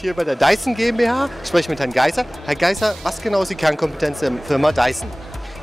hier bei der Dyson GmbH. Ich spreche mit Herrn Geiser. Herr Geiser, was genau ist die Kernkompetenz der Firma Dyson?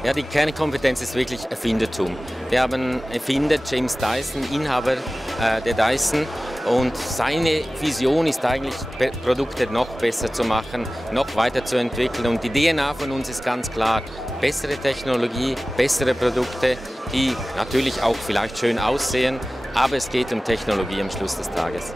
Ja, die Kernkompetenz ist wirklich Erfindertum. Wir haben Erfinder James Dyson, Inhaber äh, der Dyson. Und seine Vision ist eigentlich, Produkte noch besser zu machen, noch weiterzuentwickeln. Und die DNA von uns ist ganz klar, bessere Technologie, bessere Produkte, die natürlich auch vielleicht schön aussehen, aber es geht um Technologie am Schluss des Tages.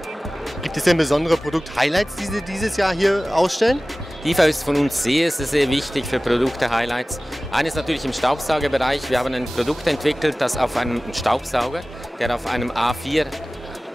Gibt es denn besondere Produkt-Highlights, die Sie dieses Jahr hier ausstellen? Die ist von uns sehr, sehr, sehr wichtig für Produkte-Highlights. Eines natürlich im Staubsaugerbereich. Wir haben ein Produkt entwickelt, das auf einem Staubsauger, der auf einem A4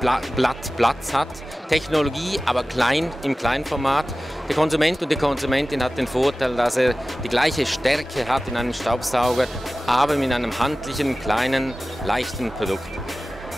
Blatt Platz hat. Technologie, aber klein, im Kleinformat. Der Konsument und die Konsumentin hat den Vorteil, dass er die gleiche Stärke hat in einem Staubsauger, aber mit einem handlichen, kleinen, leichten Produkt.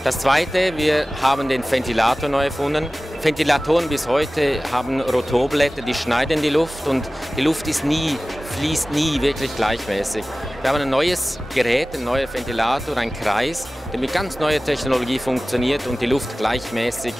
Das zweite, wir haben den Ventilator neu erfunden. Ventilatoren bis heute haben Rotorblätter, die schneiden die Luft und die Luft ist nie, fließt nie wirklich gleichmäßig. Wir haben ein neues Gerät, ein neuer Ventilator, ein Kreis, der mit ganz neuer Technologie funktioniert und die Luft gleichmäßig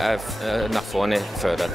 äh, äh nach vorne fördert.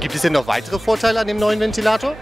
Gibt es denn noch weitere Vorteile an dem neuen Ventilator?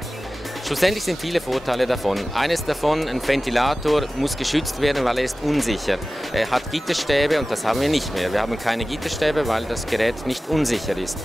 Schlussendlich sind viele Vorteile davon. Eines davon, ein Ventilator muss geschützt werden, weil er ist unsicher. Er hat Gitterstäbe und das haben wir nicht mehr. Wir haben keine Gitterstäbe, weil das Gerät nicht unsicher ist.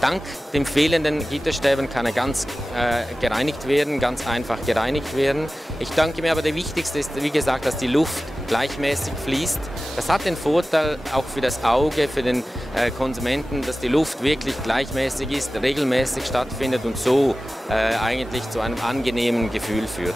Dank den fehlenden Gitterstäben kann er ganz äh, gereinigt werden, ganz einfach gereinigt werden. Ich danke mir aber, der wichtigste ist, wie gesagt, dass die Luft gleichmäßig fließt. Das hat den Vorteil auch für das Auge, für den äh, Konsumenten, dass die Luft wirklich gleichmäßig ist, regelmäßig stattfindet und so äh, eigentlich zu einem angenehmen Gefühl führt.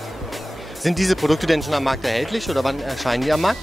Sind diese Produkte denn schon am Markt erhältlich oder wann erscheinen die am Markt?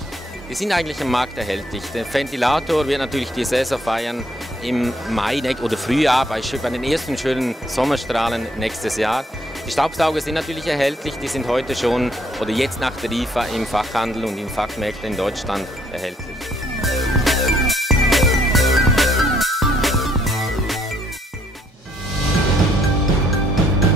Die sind eigentlich am Markt erhältlich. Der Ventilator wird natürlich die Saison feiern im Mai oder Frühjahr bei, bei den ersten schönen Sommerstrahlen nächstes Jahr. Die Staubsauger sind natürlich erhältlich, die sind heute schon oder jetzt nach der IFA im Fachhandel und in Fachmärkten in Deutschland erhältlich.